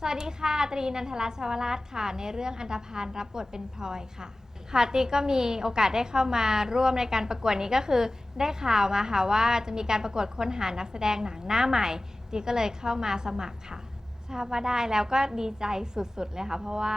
สวัสดีค่ะ ตรีนันทรัชวราชค่ะ ในเรื่องอันธพาลรับบทเป็นพลอยค่ะ ค่ะตรีก็มีโอกาสได้เข้ามาร่วมในการประกวดนี้ก็คือ ได้ข่าวมาค่ะว่าจะมีการประกวดค้นหานักแสดงหนังหน้าใหม่ตรีก็เลยเข้ามาสมัครค่ะ ทราบว่าได้แล้วก็ดีใจสุดๆเลยค่ะ เพราะว่า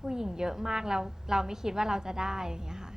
ผู้หญิงเยอะมากแล้วเราไม่คิดว่าเราจะได้อย่างเงี้ยค่ะ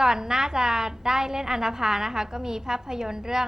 ก่อนหน่าจะได้เล่นอันธพาลนะคะ ก็มีภาพยนตร์เรื่อง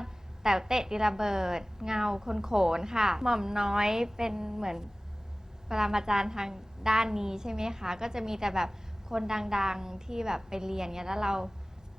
ต่วเตะดิระเบิด เงาคนโขนค่ะ หม่อมน้อยเป็นเหมือนปรามาจารย์ทางด้านนี้ใช่ไหมคะ ก็จะมีแต่แบบคนดังๆที่แบบไปเรียนเนี่ยแล้วเรา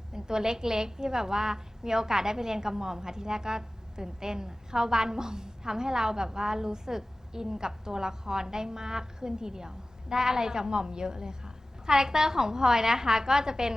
เป็นตัวเล็กๆ ที่แบบว่ามีโอกาสได้ไปเรียนกับหม่อมค่ะ ที่แรกก็ตื่นเต้น เข้าบ้านหม่อมทำให้เราแบบว่ารู้สึกอินกับตัวละครได้มากขึ้นทีเดียว ได้อะไรจากหม่อมเยอะเลยค่ะคาแรคเตอร์ของพลอยนะคะ ก็จะเป็น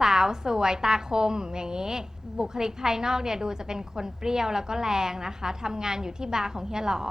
สาวสวยตาคมอย่างนี้ บุคลิกภายนอกเนี่ยดูจะเป็นคนเปรี้ยวแล้วก็แรงนะคะทำงานอยู่ที่บาร์ของเฮียหลอ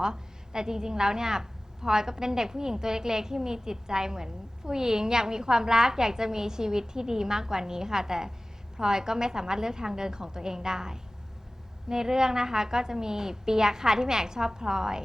แต่จริงๆแล้วเนี่ยพลอยก็เป็นเด็กผู้หญิงตัวเล็กๆ ที่มีจิตใจเหมือนผู้หญิง อยากมีความรักอยากจะมีชีวิตที่ดีมากกว่านี้ค่ะ แต่พลอยก็ไม่สามารถเลือกทางเดินของตัวเองได้ ในเรื่องนะคะก็จะมีเปียค่ะที่แม่แอกชอบพลอย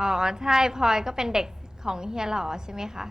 อ๋อใช่พลอยก็เป็นเด็กของเฮียหลอใช่ไหมคะ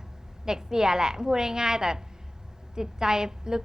เด็กเสียแหละพูดง่ายๆแต่ จิตใจ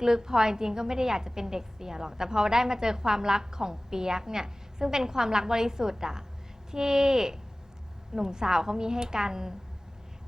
ลึกๆพลอยจริงก็ไม่ได้อยากจะเป็นเด็กเสียหรอก แต่พอได้มาเจอความรักของเปียกเนี่ย ซึ่งเป็นความรักบริสุทธิ์อะที่หนุ่มสาวเขามีให้กัน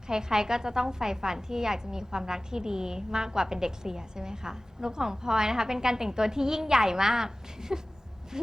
ใครๆก็จะต้องใฝ่ฝันที่อยากจะมีความรักที่ดีมากกว่าเป็นเด็กเสียใช่ไหมคะลุคของพลอยนะคะ เป็นการแต่งตัวที่ยิ่งใหญ่มาก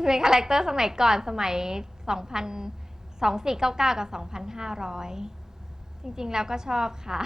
เป็นคาแรคเตอร์สมัยก่อนสมัย 2000 2499 กับ 2,500 จริงๆแล้วก็ชอบค่ะ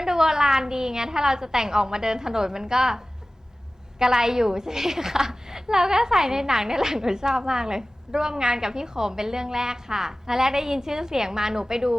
มันดูโบราณดีไงถ้าเราจะแต่งออกมาเดินถนนมันก็กระไรอยู่ใช่ไหมคะเราก็ใส่ในหนังนี่แหละหนูชอบมากเลย ร่วมงานกับพี่โขมเป็นเรื่องแรกค่ะตอนแรกได้ยินชื่อเสียงมาหนูไปดู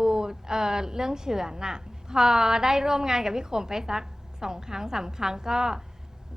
เเรื่องเฉือนอะพอได้ร่วมงานกับพี่โขมไปสักสองครั้งสามครั้งก็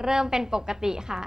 เริ่มเป็นปกติค่ะ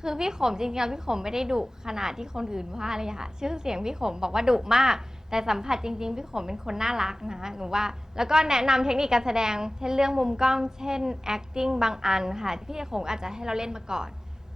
คือพี่ขมจริงๆแล้วพี่ขมไม่ได้ดุขนาดที่คนอื่นว่าเลยค่ะ ชื่อเสียงพี่ขมบอกว่าดุมาก แต่สัมผัสจริงๆ พี่ขมเป็นคนน่ารักนะหนูว่า แล้วก็แนะนำเทคนิคการแสดง เช่นเรื่องมุมกล้อง เช่น acting บางอันค่ะพี่ขมอาจจะให้เราเล่นมาก่อน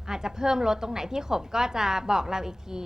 อาจจะเพิ่มลดตรงไหนพี่ขมก็จะบอกเราอีกที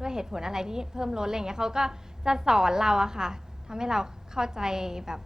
ด้วยเหตุผลอะไรที่เพิ่มลดอะไรอย่างเงี้ยเขาก็จะสอนเราอะค่ะทำให้เราเข้าใจแบบ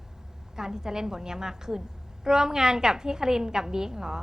การที่จะเล่นบทเนี้ยมากขึ้น ร่วมงานกับพี่คารินกับบิ๊กเหรอ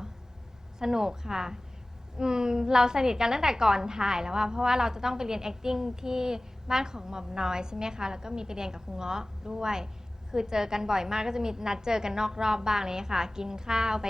สนุกค่ะอืมเราสนิทกันตั้งแต่ก่อนถ่ายแล้วอะเพราะว่าเราจะต้องไปเรียน acting ที่ บ้านของหม่อมน้อยใช่ไหมคะ แล้วก็มีไปเรียนกับครูเงาะด้วย คือเจอกันบ่อยมากก็จะมีนัดเจอกันนอกรอบบ้างอะไรเลยค่ะ กินข้าวไป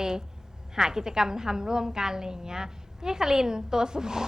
หากิจกรรมทำร่วมกันอะไรอย่างเงี้ย พี่คารินตัวสูง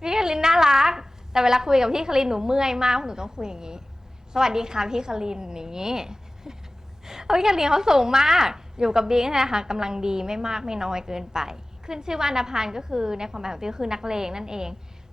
พี่คารินน่ารัก แต่เวลาคุยกับพี่คารินหนูเมื่อยมากหนูต้องคุยอย่างนี้ สวัสดีค่ะพี่คารินอย่างนี้ เพราะพี่คารินเขาสูงมาก อยู่กับบิ๊กนะคะกำลังดีไม่มากไม่น้อยเกินไป ขึ้นชื่อว่าอันดาพานก็คือในความหมายของตีก็คือนักเลงนั่นเอง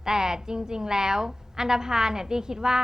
แต่จริงๆแล้วอันดาพานเนี่ยตีคิดว่า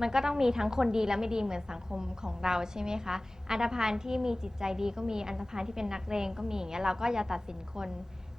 มันก็ต้องมีทั้งคนดีและไม่ดีเหมือนสังคมของเราใช่ไหมคะ อันดาพานที่มีจิตใจดีก็มีอันดาพานที่เป็นนักเลงก็มีอย่างเงี้ยเราก็อย่าตัดสินคน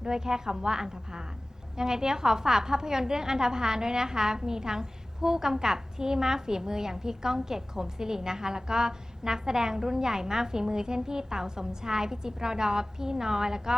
ด้วยแค่คำว่าอันธพาลยังไงเตี้ยขอฝากภาพยนตร์เรื่องอันธพาลด้วยนะคะ มีทั้งผู้กำกับที่มากฝีมืออย่างพี่ก้องเกียรติขมศิรินะคะ แล้วก็นักแสดงรุ่นใหญ่มากฝีมือ เช่นพี่เต๋าสมชาย พี่จิ๊บรอดอพี่น้อย แล้วก็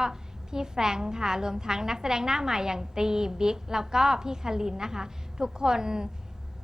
พี่แฟรงค์ค่ะ รวมทั้งนักแสดงหน้าใหม่อย่างตีบิ๊กแล้วก็พี่คารินนะคะ ทุกคน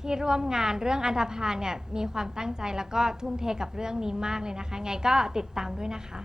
ที่ร่วมงานเรื่องอันธพาลเนี่ยมีความตั้งใจแล้วก็ทุ่มเทกับเรื่องนี้มากเลยนะคะ ไงก็ติดตามด้วยนะคะ